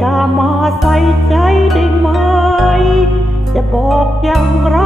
อย่ามาใส่ใจได้ไหม จะบอกอย่างไร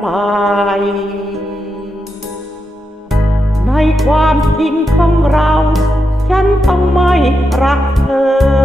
หมในความจริงของเรา ฉันต้องไม่รักเธอ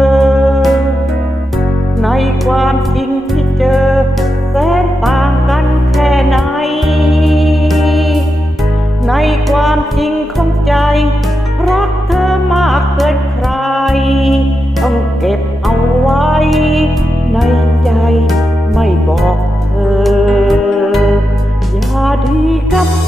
up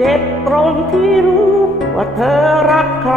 เจ็บตรงที่รู้ว่าเธอรักใคร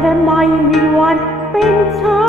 และไม่มีวันเป็นชา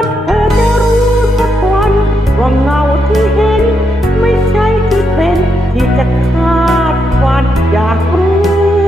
ติเธอจะรู้สักวันว่าเงาที่เห็น ไม่ใช่ที่เป็นที่จะคาดฝันอยากรู้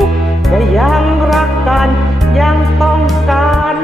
จะยังรักกันยังต้องการ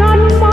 กันไหม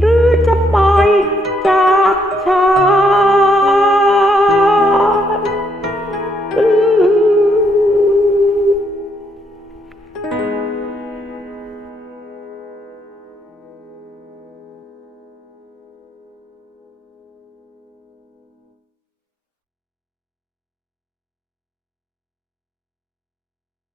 หรือจะไปจากฉัน